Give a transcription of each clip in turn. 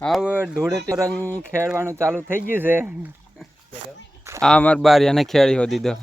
હવે ધૂળેટી રંગ ખેડવાનું ચાલુ થઈ ગયું છે. આ અમાર બારિયાને ખેડી હો દીધો.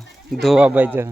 ધોવા ભાઈ છે.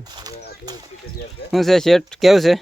શું છે શેઠ? કેવું છે?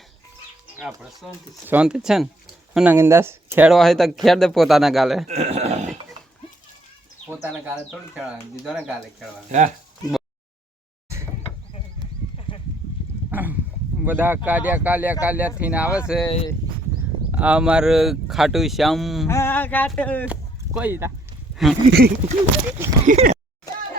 શાંતિ છે ને? હું નગીનદાસ ખેડવા હોય તો ખેડ દે પોતાના ગાલે. પોતાના ગાલે થોડું ખેડવાનું બીજોના ગાલે ખેડવાનું. બધા કાલિયા કાલિયા કાલિયા થઈને આવે છે. આ માર ખાટુ શ્યામ. કોઈ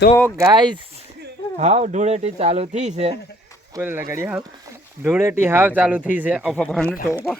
તો ગાઈસ હાવ ધૂળેટી ચાલુ થઈ છે. કોઈ લગાડી હાવ. ધૂળેટી હાવ ચાલુ થઈ છે. અફફાનો ટોપા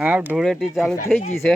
હાવ ધૂળેટી ચાલુ થઈ ગઈ છે.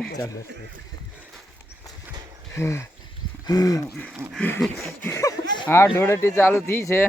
હાવ ધૂળેટી ચાલુ થઈ છે.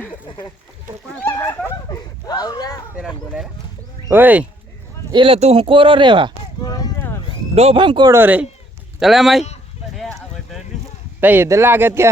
ઓય, એટલે તું હું કોરો રેવા ડોભામ કોડો રે. ચલે માઈ. તઈ તો લાગે કે?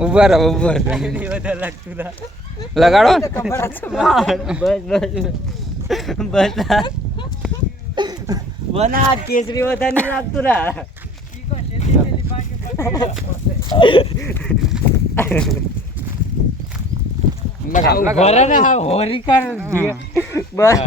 ઊભા રહો, ઊભા લગાડો. બસ બના કેસરી વધારે નહીં લાગતું ને હોરી કર બસ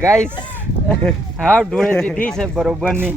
ગાઈસ હાવ ઢોળે દી છે બરોબરની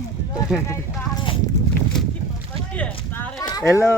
હેલો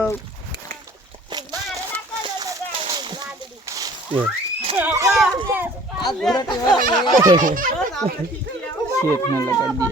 શેઠ ને લગાડી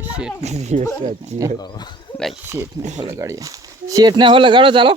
દઈએ શેઠ લાઈક શેઠને હો લગાડીએ. શેઠને હો લગાડો ચાલો.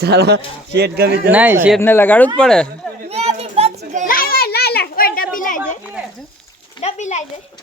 ચાલો શેઠ ગમી જાય નહીં શેઠને લગાડવું જ પડે.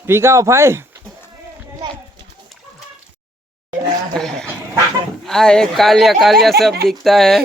પીકાઓ ભાઈ. આ એક કાલિયા કાલિયા સબ દીખતા હે.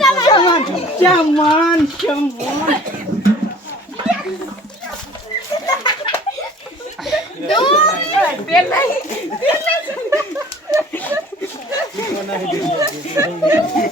ચમન ચમન ચમન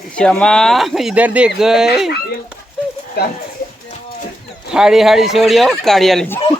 क्षमा इधर देख गई हाड़ी हाड़ी छोड़ियो काढ़िया लीजिए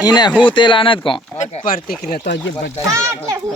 इने હું તેલ આનત કો પ્રતિક ને તો જે બધા એટલે હું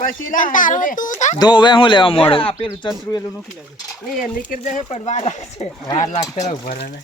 પછી તારો તું તો ધોવે હું લેવા મોડું પેલું ચંદ્રુ એલું નુખી લાગે એ નીકળી જશે પણ વાર લાગશે વાર લાગશે ને ભરે ને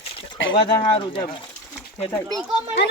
બધા સારું છે મને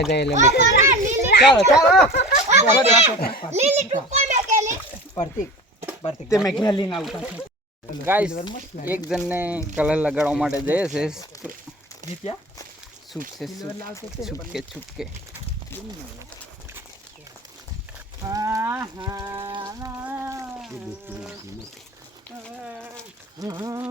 જાય. એટલે ચાલો ચાલો. એક જણને કલર લગાડવા માટે જઈએ છે જીત્યા છૂટકે છૂટકે છૂટકે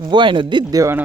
બોયનો દીધ દેવાનો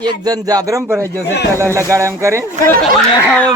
એક જણ જાદરમ ભરાઈ ગયો છે કલર લગાડે એમ કરી અને હવે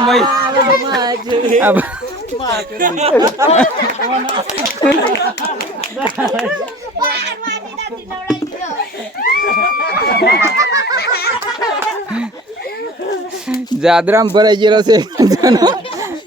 જાદરામ ભરાઈ ગયેલો છે.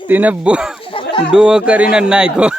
તેને ડોહો કરીને નાખ્યો.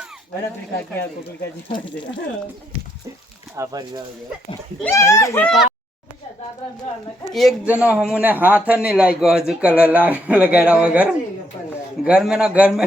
એક જણો હમુને હાથ નહીં લાગ્યો હજુ કલર લગાડ્યા વગર. ઘર મેં ઘર મે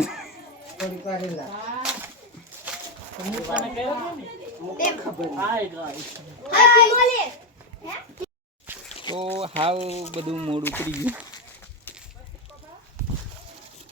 તો હાવ બધું મોડ ઉતરી ગયું.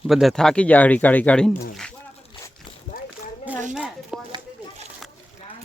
બધા થાકી ગયા હળી કાઢી કાઢીને.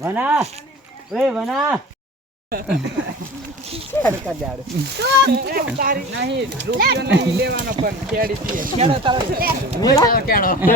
વના. વના.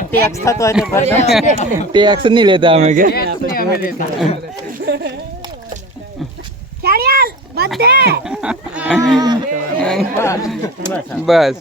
ટેક્સ થતો હોય તો ભરજો ટેક્સ નહીં લેતા અમે કે ચાડિયાલ બધે બસ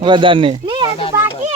વધારે નહીં ની હજુ બાકી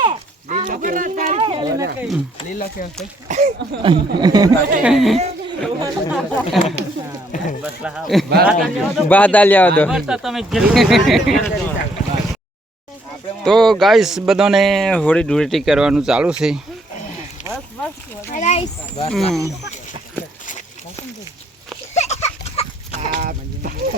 બાદ આલ્યા દો તો ગાઈસ, બધાને હોળી ધૂળેટી કરવાનું ચાલુ છે.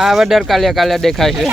આ વડર કાલ્યા કાલ્યા દેખાય છે.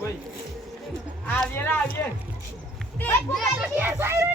ભર્યું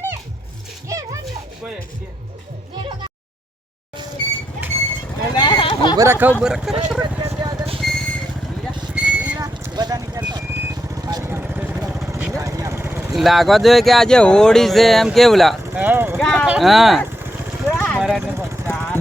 ને. ઊભા રાખો ઊભા રાખો લાગવા જોઈએ કે આજે હોળી છે એમ કેવું લા હા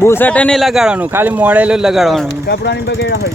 બુસટ નહીં લગાડવાનું ખાલી મોડેલું લગાડવાનું. કપડાની બગેડા હોય.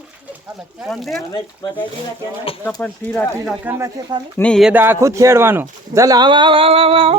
નહીં એ આખું જ ખેડવાનું. ચાલ આવ આવ આવ આવ આવ.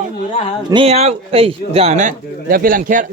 નહીં આવ. એ જા ને. જા પેલા ખેડ.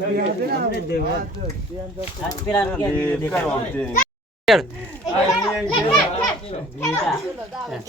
ખેડ.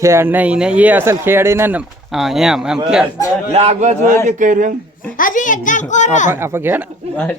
ખેડ નહીં ને એ અસલ ખેડ ને ને. હા એમ એમ ખેડ. લાગવા જોઈએ કે કર્યું હજી એક ગાલ કોરો. આપા આપા ખેડ? બસ.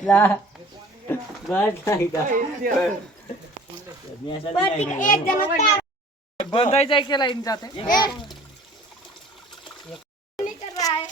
જણ તાર બંધાઈ જાય કે લાઈન જાતે ए नहीं कर रहा है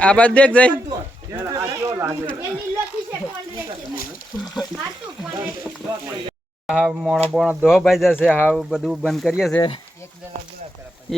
આ બાદ દેખ જઈ ये लीलो थी से कौन रे हां तू कौन रे હા મોણો બોણો ધો ભાઈ જશે હા બધું બંધ કરીએ છે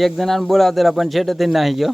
એક જણાને બોલાવતેલા પણ છેટેથી નાહી ગયો